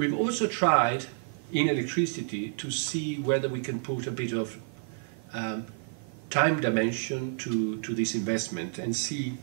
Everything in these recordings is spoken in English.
We've also tried in electricity to see whether we can put a bit of um, time dimension to, to this investment and see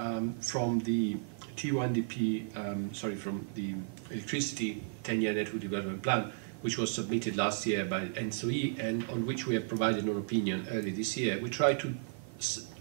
um, from the TYNDP, um, sorry, from the electricity 10-year network development plan, which was submitted last year by ENTSO-E and on which we have provided an opinion early this year, we try to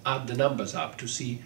add the numbers up to see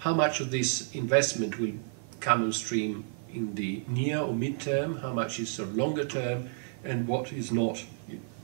how much of this investment will come on stream in the near or mid-term, how much is sort of longer term, and what is not,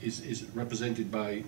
is, is represented by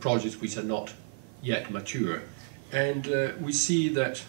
projects which are not yet mature. And uh, we see that,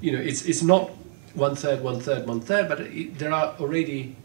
you know, it's, it's not one third, one third, one third, but it, there are already,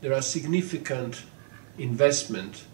there are significant investment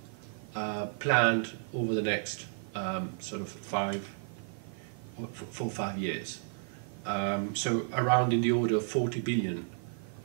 uh, planned over the next um, sort of five, four, five years. Um, so around in the order of 40 billion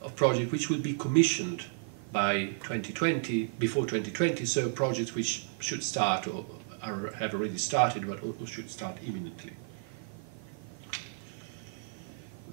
of project which will be commissioned by 2020, before 2020, so projects which should start or are, have already started but should start imminently.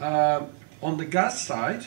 Uh, on the gas side,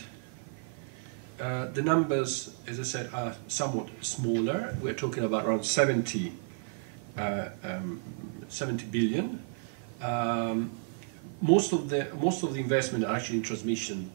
uh, the numbers, as I said, are somewhat smaller. We're talking about around 70, uh, um, 70 billion. Um, most of the most of the investment are actually in transmission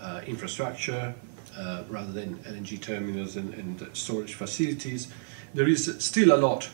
uh, infrastructure uh, rather than LNG terminals and, and, storage facilities. There is still a lot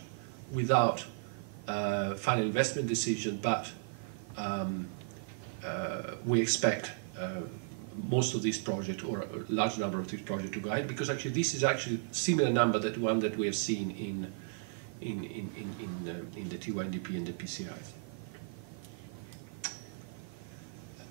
without uh, final investment decision, but um, uh, we expect uh, most of these projects or a large number of these projects to go ahead because actually this is actually similar number that one that we have seen in in in in in, uh, in the TYNDP and the PCIs.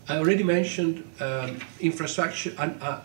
I already mentioned um, infrastructure and uh,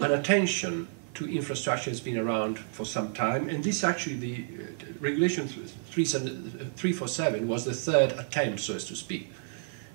an attention to infrastructure has been around for some time, and this actually the uh, regulation 347 was the third attempt, so as to speak,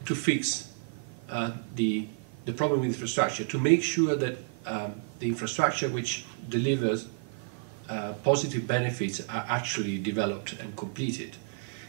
to fix uh, the the problem with infrastructure, to make sure that um, the infrastructure which delivers uh, positive benefits are actually developed and completed.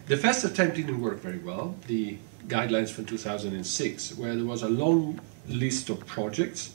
The first attempt didn't work very well. The guidelines from 2006, where there was a long list of projects,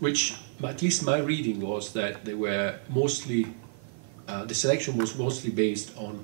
which at least my reading was that they were mostly, uh, the selection was mostly based on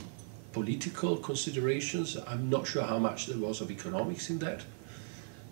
political considerations. I'm not sure how much there was of economics in that.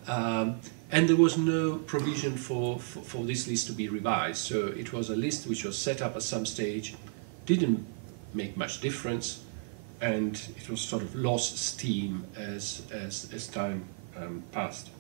Um, and there was no provision for, for, for, this list to be revised. So it was a list which was set up at some stage, didn't make much difference, and it was sort of lost steam as, as, as time um, passed.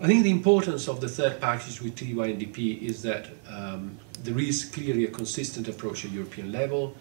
I think the importance of the third package with TYNDP is that um, there is clearly a consistent approach at European level.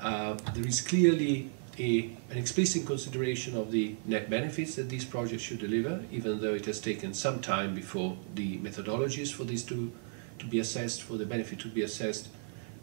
Uh, there is clearly a, an explicit consideration of the net benefits that these projects should deliver, even though it has taken some time before the methodologies for these to, to be assessed, for the benefit to be assessed,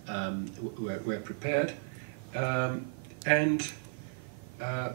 um, were, were prepared. Um, and uh,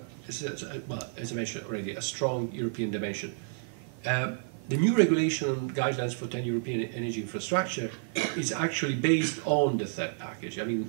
well, as I mentioned already, a strong European dimension. Uh, the new regulation on guidelines for 10 European energy infrastructure is actually based on the third package. I mean,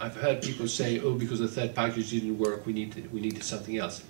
I've heard people say, oh, because the third package didn't work, we needed, we needed something else.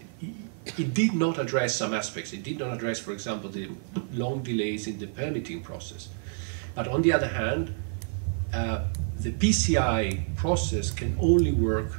It did not address some aspects. It did not address, for example, the long delays in the permitting process. But on the other hand, uh, the PCI process can only work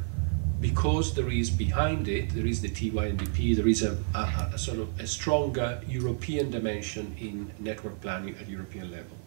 because there is behind it, there is the TYNDP, there is a, a, a, sort of a stronger European dimension in network planning at European level.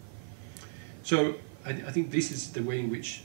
So I, I think this is the way in which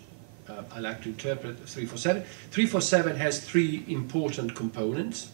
uh, I like to interpret 347. 347 has three important components.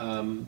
Um,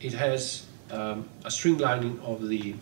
it has um, a streamlining of the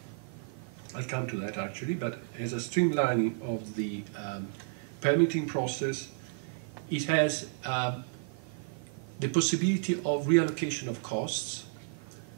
I'll come to that actually, but as a streamlining of the um, permitting process. It has um, the possibility of reallocation of costs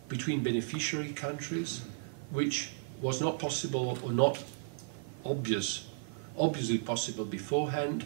between beneficiary countries, which was not possible or not obvious, obviously possible beforehand,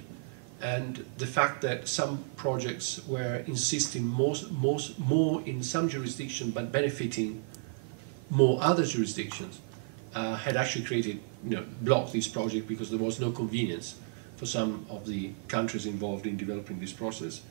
and the fact that some projects were insisting most, most, more in some jurisdiction but benefiting more other jurisdictions uh, had actually created, you know, blocked this project because there was no convenience for some of the countries involved in developing this process.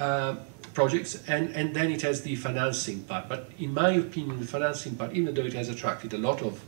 Uh, projects and, and then it has the financing part. But in my opinion, the financing part, even though it has attracted a lot of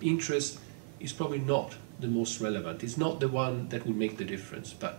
interest, is probably not the most relevant. It's not the one that will make the difference, but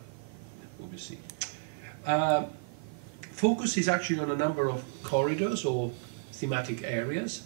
we will see. Uh, focus is actually on a number of corridors or thematic areas,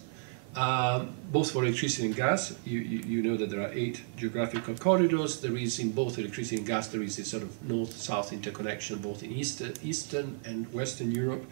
um, both for electricity and gas. You, you, you, know that there are eight geographical corridors. There is in both electricity and gas, there is a sort of north-south interconnection both in Eastern, Eastern and Western Europe.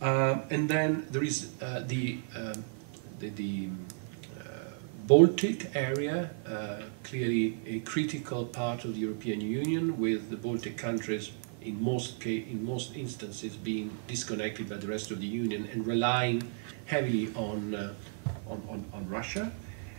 Um, and then there is uh, the, um, the, the uh, Baltic area, uh, clearly a critical part of the European Union, with the Baltic countries in most in most instances being disconnected by the rest of the Union and relying heavily on, uh, on, on, on Russia.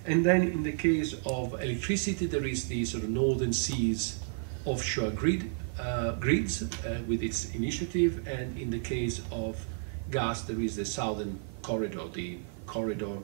And then in the case of electricity, there is the sort of northern seas offshore grid uh, grids uh, with its initiative, and in the case of gas, there is the southern corridor, the corridor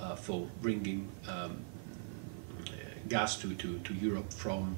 uh, for bringing um, gas to, to, to Europe from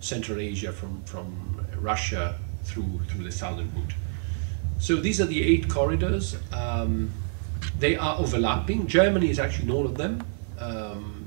Central Asia, from, from Russia through, through the southern route. So these are the eight corridors. Um, they are overlapping. Germany is actually in all of them. Um,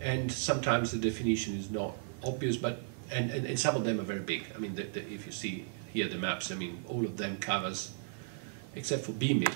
and sometimes the definition is not obvious, but and, and, and some of them are very big. I mean, the, the, if you see here the maps, I mean, all of them covers, except for BEMIP,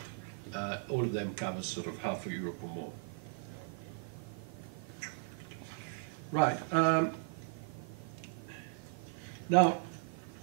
uh, all of them covers sort of half of Europe or more. Right. Um, now,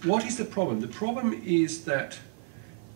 what is the problem? The problem is that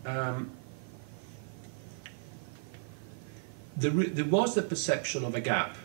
um, there, there was the perception of a gap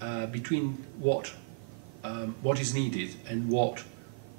uh, between what um, what is needed and what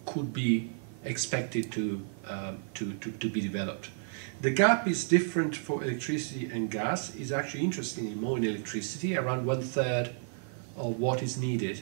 could be expected to, um, to, to, to, be developed. The gap is different for electricity and gas, is actually interestingly more in electricity, around one third of what is needed.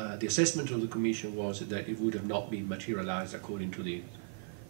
Uh, the assessment of the Commission was that it would have not been materialized according to the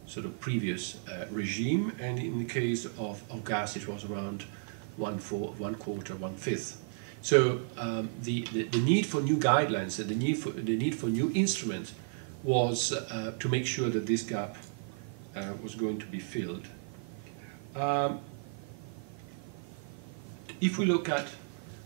sort of previous uh, regime, and in the case of, of gas it was around one, four, one quarter, one fifth. So um, the, the, the, need for new guidelines and the need for, the need for new instruments was uh, to make sure that this gap uh, was going to be filled. Um, if we look at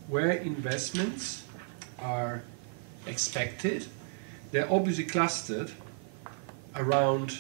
where investments are expected, they're obviously clustered around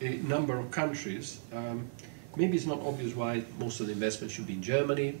a number of countries. Um, maybe it's not obvious why most of the investment should be in Germany,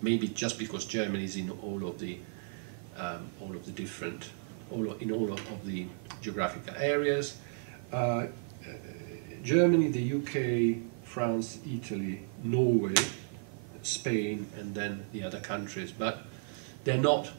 maybe just because Germany is in all of the um, all of the different all of, in all of, of the geographical areas. Uh, Germany, the UK, France, Italy, Norway, Spain, and then the other countries, but they're not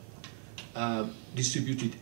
um, distributed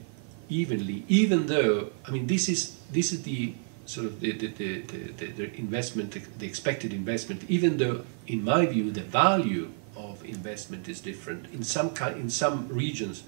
evenly. Even though, I mean, this is this is the sort of the, the, the, the, the investment, the expected investment. Even though, in my view, the value of investment is different. In some, in some regions,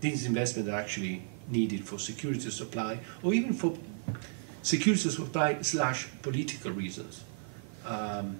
these investments are actually needed for security supply or even for security supply slash political reasons. Um,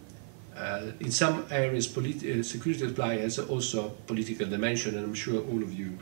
uh, in some areas, uh, security supply has also political dimension, and I'm sure all of you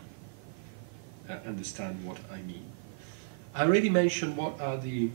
uh, understand what I mean. I already mentioned what are the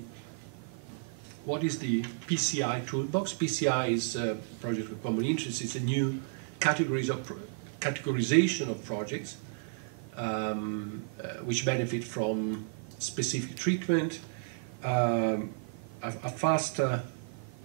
what is the PCI toolbox. PCI is a project of common interest. It's a new categories of categorization of projects um, uh, which benefit from specific treatment, um, a, a, faster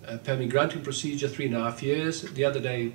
uh, permit granting procedure, three and a half years. The other day,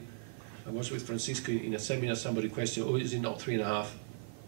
I was with Francisco in a seminar, somebody questioned, oh, is it not three and a half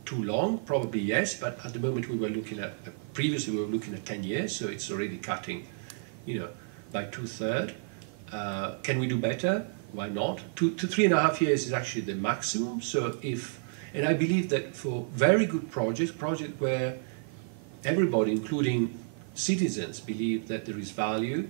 too long? Probably yes, but at the moment we were looking at, previously we were looking at 10 years, so it's already cutting, you know, by two-thirds. Uh, can we do better? why not? Two to three and a half years is actually the maximum. So if, and I believe that for very good projects, projects where everybody, including citizens, believe that there is value,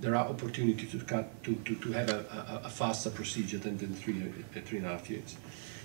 there are opportunities to, cut, to, to, to have a, a, a faster procedure than, than three, uh, three and a half years.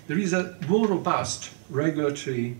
There is a more robust regulatory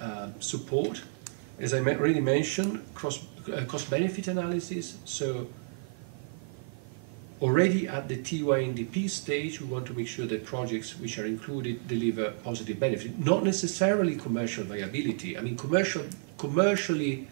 uh, support. As I already mentioned, cross, uh, cost-benefit analysis. So Already at the TYNDP stage, we want to make sure that projects which are included deliver positive benefit, not necessarily commercial viability. I mean, commercial, commercially,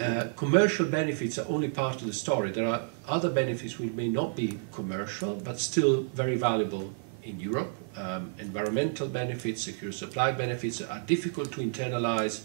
uh, commercial benefits are only part of the story. There are other benefits which may not be commercial, but still very valuable in Europe. Um, environmental benefits, secure supply benefits are difficult to internalize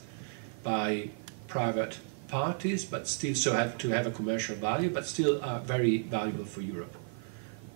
by private parties, but still so have to have a commercial value, but still are very valuable for Europe.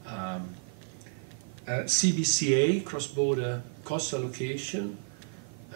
Um, uh, CBCA, cross-border cost allocation,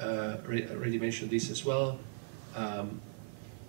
uh, already mentioned this as well. Um,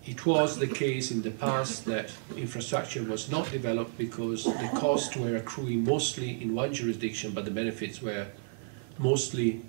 it was the case in the past that infrastructure was not developed because the costs were accruing mostly in one jurisdiction, but the benefits were mostly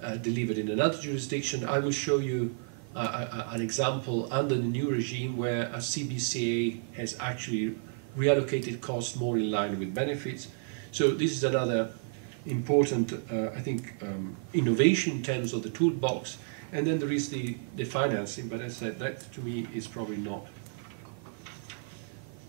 uh, delivered in another jurisdiction. I will show you uh, an example under the new regime where a CBCA has actually reallocated costs more in line with benefits. So this is another important, uh, I think, um, innovation in terms of the toolbox. And then there is the, the financing, but as I said, that to me is probably not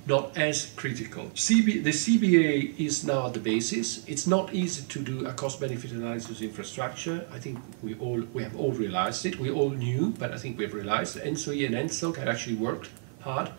not as critical. CB, the CBA is now at the basis. It's not easy to do a cost-benefit analysis infrastructure. I think we all we have all realized it. We all knew, but I think we have realized. ENTSO-E and ENTSOG have actually worked hard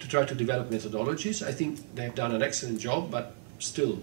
to try to develop methodologies. I think they have done an excellent job, but still,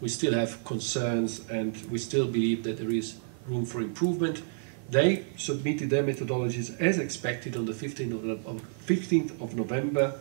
we still have concerns and we still believe that there is room for improvement. They submitted their methodologies as expected on the 15th of, 15th of November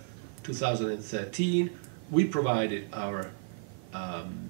2013. We provided our um,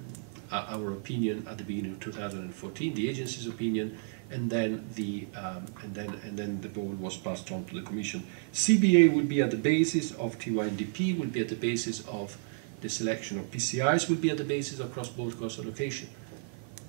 our opinion at the beginning of 2014, the agency's opinion, and then the um, and then and then the board was passed on to the commission. CBA will be at the basis of TYNDP, will be at the basis of the selection of PCIs, will be at the basis of cross-border cost allocation.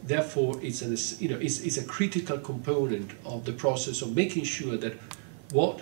Therefore, it's an you know it's, it's a critical component of the process of making sure that what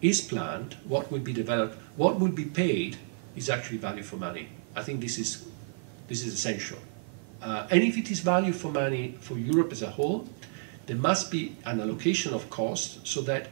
is planned, what will be developed, what will be paid is actually value for money. I think this is this is essential. Uh, and if it is value for money for Europe as a whole, there must be an allocation of cost so that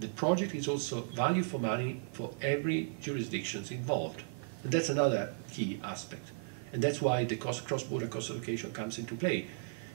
the project is also value for money for every jurisdiction involved. And that's another key aspect. And that's why the cross-border cost allocation comes into play.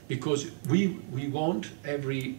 Because we, we want every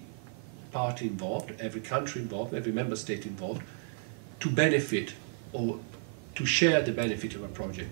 party involved, every country involved, every member state involved, to benefit or to share the benefit of a project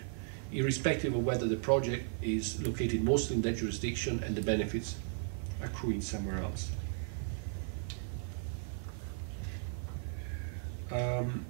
irrespective of whether the project is located mostly in that jurisdiction and the benefits accruing somewhere else. Um,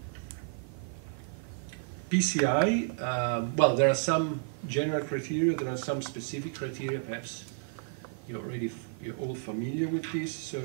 PCI, um, well, there are some general criteria, there are some specific criteria, perhaps you're already, you're all familiar with this, so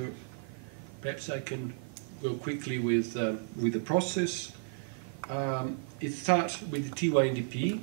perhaps I can go quickly with, uh, with the process. Um, it starts with the TYNDP,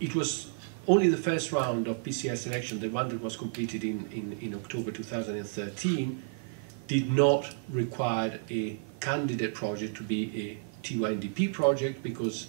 it was only the first round of PCI selection, the one that was completed in, in, in October 2013, did not require a candidate project to be a TYNDP project because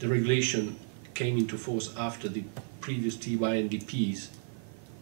the regulation came into force after the previous TYNDPs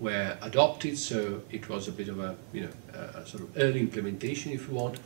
were adopted, so it was a bit of a, you know, a sort of early implementation, if you want.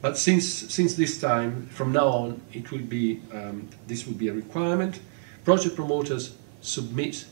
But since, since this time, from now on, it will be, um, this will be a requirement. Project promoters submit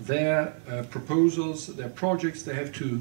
their uh, proposals, their projects. They have to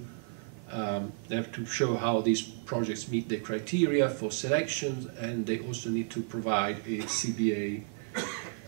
um, they have to show how these projects meet the criteria for selection, and they also need to provide a CBA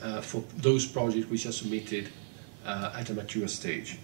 uh, for those projects which are submitted uh, at a mature stage.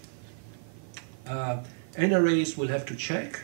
Uh, NRAs will have to check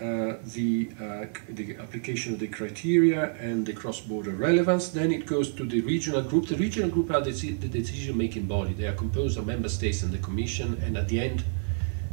uh, the, uh, the application of the criteria and the cross-border relevance. Then it goes to the regional group. The regional group are the, the decision-making body. They are composed of member states and the commission, and at the end,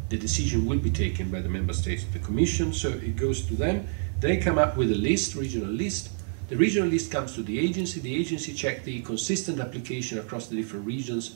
the decision will be taken by the member states the commission, so it goes to them. They come up with a list, regional list. The regional list comes to the agency. The agency checks the consistent application across the different regions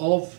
of,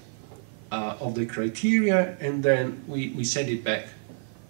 uh, of the criteria, and then we, we send it back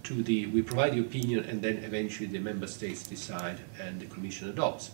to the, we provide the opinion and then eventually the member states decide and the commission adopts.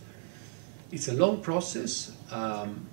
It's a long process. Um,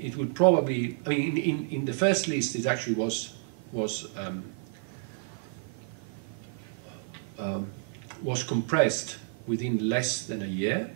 it would probably, I mean, in, in, in, the first list it actually was, was, um, um, was compressed within less than a year,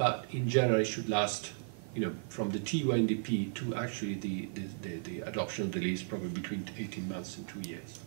but in general it should last, you know, from the TYNDP to actually the, the, the, the adoption of the list probably between 18 months and two years.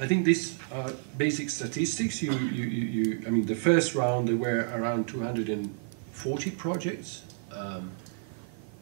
I think these are basic statistics. You, you, you, you, I mean, the first round there were around 240 projects, um,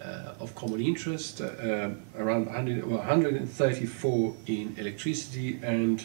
uh, of common interest, uh, um, around 100, well, 134 in electricity, and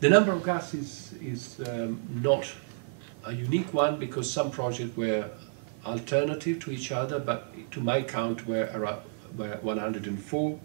the number of gas is, is um, not a unique one because some projects were alternative to each other, but to my count were around were 104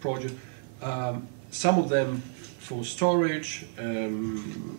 projects. Um, some of them for storage, um,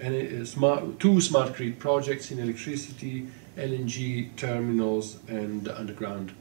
and smart, two smart grid projects in electricity, LNG terminals, and underground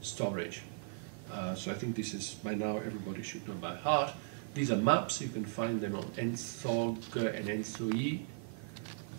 storage. Uh, so I think this is by now everybody should know by heart. These are maps, you can find them on ENTSOG and ENTSO-E.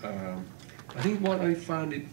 Um, I think what I found it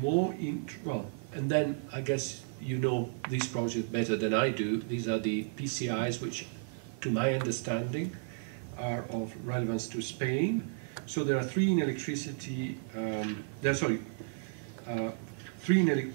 more well, and then I guess you know this project better than I do. These are the PCIs, which, to my understanding, are of relevance to Spain. So there are three in electricity. Um, there, sorry, uh, three in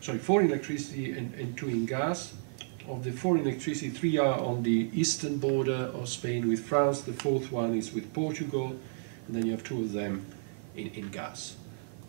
sorry, four in electricity and, and two in gas. Of the four in electricity, three are on the eastern border of Spain with France. The fourth one is with Portugal, and then you have two of them in, in gas.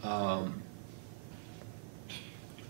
Um,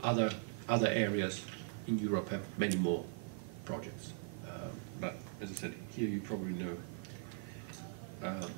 other other areas in Europe have many more projects. Um, but as I said, here you probably know. Um,